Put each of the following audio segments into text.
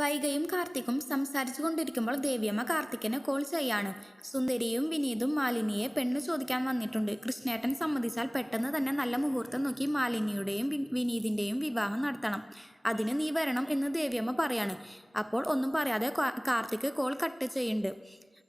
വൈഗയും കാർത്തിക്കും സംസാരിച്ചു കൊണ്ടിരിക്കുമ്പോൾ ദേവിയമ്മ കാർത്തിക്കിനെ കോൾ ചെയ്യാണ്. സുന്ദരിയും വിനീതും മാലിനിയെ പെണ്ണ് ചോദിക്കാൻ വന്നിട്ടുണ്ട്. കൃഷ്ണേട്ടൻ സമ്മതിച്ചാൽ പെട്ടെന്ന് തന്നെ നല്ല മുഹൂർത്തം നോക്കി മാലിനിയുടെയും വിനീതിന്റെയും വിവാഹം നടത്തണം. അതിന് നീ വരണം എന്ന് ദേവിയമ്മ പറയാണ്. അപ്പോൾ ഒന്നും പറയാതെ കാർത്തിക് കോൾ കട്ട് ചെയ്യുന്നുണ്ട്.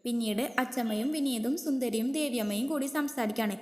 പിന്നീട് അച്ചമ്മയും വിനീതും സുന്ദരിയും ദേവിയമ്മയും കൂടി സംസാരിക്കാണ്.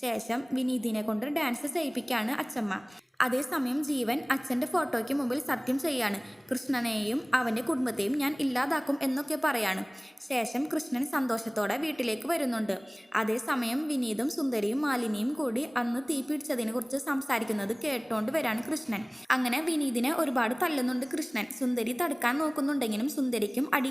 ശേഷം വിനീതിനെ കൊണ്ട് ഡാൻസ് ചെയ്യിപ്പിക്കാണ് അച്ഛമ്മ അതേസമയം ജീവൻ അച്ഛന്റെ ഫോട്ടോയ്ക്ക് മുമ്പിൽ സത്യം ചെയ്യാണ്. കൃഷ്ണനെയും അവന്റെ കുടുംബത്തെയും ഞാൻ ഇല്ലാതാക്കും എന്നൊക്കെ പറയാണ്. ശേഷം കൃഷ്ണൻ സന്തോഷത്തോടെ വീട്ടിലേക്ക് വരുന്നുണ്ട്. അതേസമയം വിനീതും സുന്ദരിയും മാലിനിയും കൂടി അന്ന് തീ പിടിച്ചതിനെ കുറിച്ച് സംസാരിക്കുന്നത് കേട്ടോണ്ട് വരാണ് കൃഷ്ണൻ. അങ്ങനെ വിനീതിനെ ഒരുപാട് തല്ലുന്നുണ്ട് കൃഷ്ണൻ. സുന്ദരി തടുക്കാൻ നോക്കുന്നുണ്ടെങ്കിലും സുന്ദരിക്കും അടി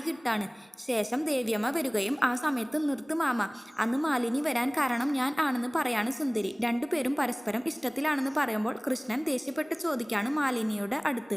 കിട്ടാണ്. ശേഷം ദേവിയമ്മ വരികയും ആ സമയത്ത് നിർത്തുമാമ അന്ന് മാലിനി വരാൻ കാരണം ഞാൻ ആണെന്ന് പറയാണ് സുന്ദരി. രണ്ടുപേരും പരസ്പരം ഇഷ്ടത്തിലാണെന്ന് പറയുമ്പോൾ കൃഷ്ണൻ ദേഷ്യപ്പെട്ട് ചോദിക്കാണ് മാലിനിയുടെ അടുത്ത്.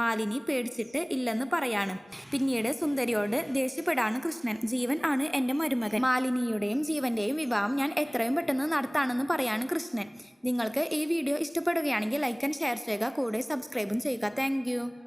മാലിനി പേടിച്ചിട്ട് ഇല്ലെന്ന് പറയാണ്. പിന്നീട് സുന്ദരിയോട് ദേഷ്യപ്പെടാണ് കൃഷ്ണൻ. ജീവൻ ആണ് എന്റെ മരുമകൻ. മാലിനിയുടെയും ജീവന്റെയും വിവാഹം ഞാൻ എത്രയും പെട്ടെന്ന് നടത്താണെന്ന് പറയാണ് കൃഷ്ണൻ. നിങ്ങൾക്ക് ഈ വീഡിയോ ഇഷ്ടപ്പെടുകയാണെങ്കിൽ ലൈക്ക് ആൻഡ് ഷെയർ ചെയ്യുക. കൂടെ സബ്സ്ക്രൈബും ചെയ്യുക. താങ്ക്